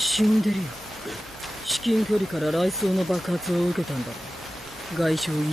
死んでるよ。至近距離から雷装の爆発を受けたんだろう。外傷以上に。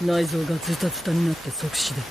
内臓がズタズタになって即死だ。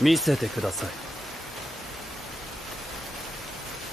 見せてください。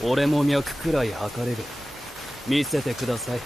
俺も脈くらい測れる。見せてください。